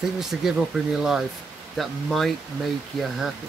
things to give up in your life that might make you happy.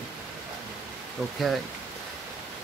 Okay?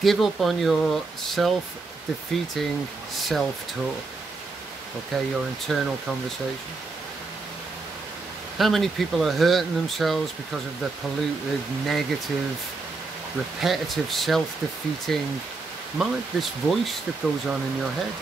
Give up on your self-defeating self-talk. Okay, your internal conversation. How many people are hurting themselves because of the polluted, negative, repetitive, self-defeating mind, this voice that goes on in your head,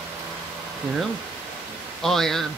you know? I am,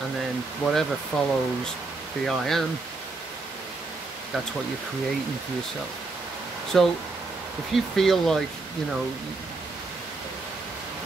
and then whatever follows the I am, that's what you're creating for yourself. So if you feel like, you know,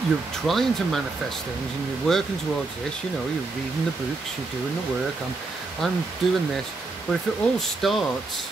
you're trying to manifest things and you're working towards this, you know, you're reading the books, you're doing the work, I'm, I'm doing this. But if it all starts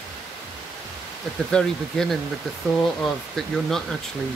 at the very beginning with the thought of that you're not actually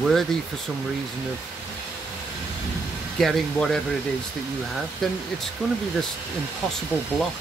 worthy for some reason of getting whatever it is that you have, then it's going to be this impossible block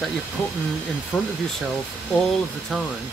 that you're putting in front of yourself all of the time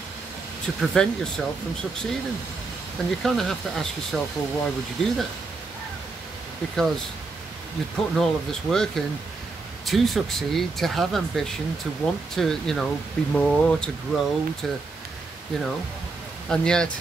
to prevent yourself from succeeding. And you kind of have to ask yourself, well, why would you do that? Because you're putting all of this work in to succeed, to have ambition, to want to, you know, be more, to grow, to, you know, and yet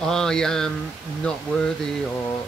I am not worthy or,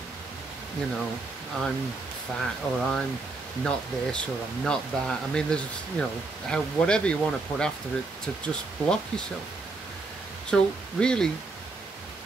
you know, I'm fat or I'm not this or I'm not that. I mean, there's, you know, how, whatever you want to put after it to just block yourself. So really,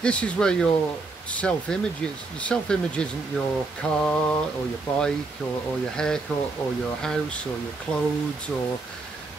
this is where your self-image is. Your self-image isn't your car or your bike or, or your haircut or your house or your clothes or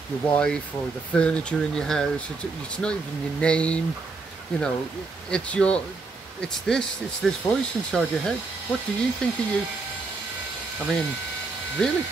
your wife or the furniture in your house. It's, it's not even your name. You know, it's your, it's this, it's this voice inside your head. What do you think of you? I mean, really?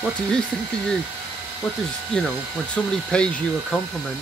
What do you think of you? What does, you know, when somebody pays you a compliment,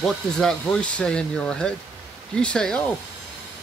what does that voice say in your head? Do you say, oh,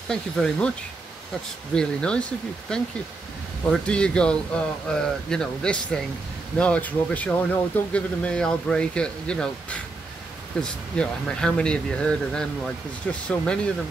thank you very much. That's really nice of you. Thank you. Or do you go, oh, uh, you know, this thing, no, it's rubbish. Oh, no, don't give it to me. I'll break it. You know, because, you know, I mean, how many of you heard of them? Like, there's just so many of them.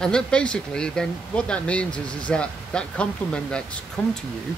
And that basically, then what that means is, is that that compliment that's come to you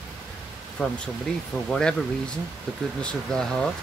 from somebody for whatever reason, the goodness of their heart,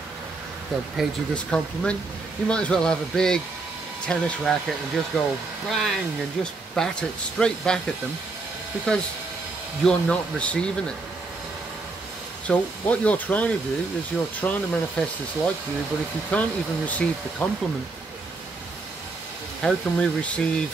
they've paid you this compliment, you might as well have a big tennis racket and just go bang and just bat it straight back at them because you're not receiving it. So what you're trying to do is you're trying to manifest this like you, but if you can't even receive the compliment, how can we receive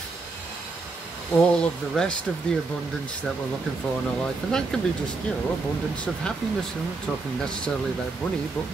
all of the rest of the abundance that we're looking for in our life? And that can be just, you know, abundance of happiness. I'm not talking necessarily about money, but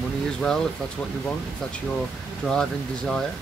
money as well, if that's what you want, if that's your driving desire,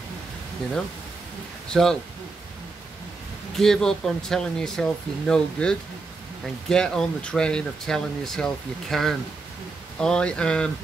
you know? So, give up on telling yourself you're no good and get on the train of telling yourself you can. I am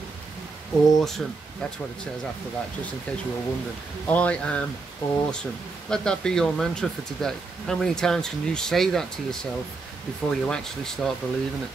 awesome. That's what it says after that, just in case you were wondering. I am awesome. Let that be your mantra for today. How many times can you say that to yourself before you actually start believing it?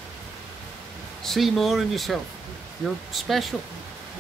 See more in yourself. You're special.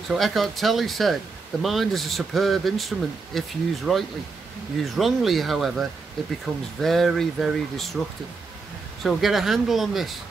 So Eckhart Tolle said, the mind is a superb instrument if used rightly. Used wrongly, however, it becomes very, very destructive. So get a handle on this.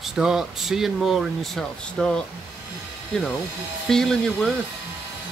Start seeing more in yourself. Start, you know, feeling your worth.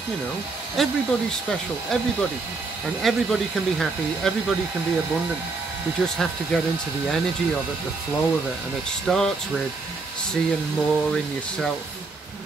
You know, everybody's special, everybody. And everybody can be happy, everybody can be abundant. We just have to get into the energy of it, the flow of it. And it starts with seeing more in yourself.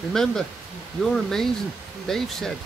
Remember, you're amazing, Dave said.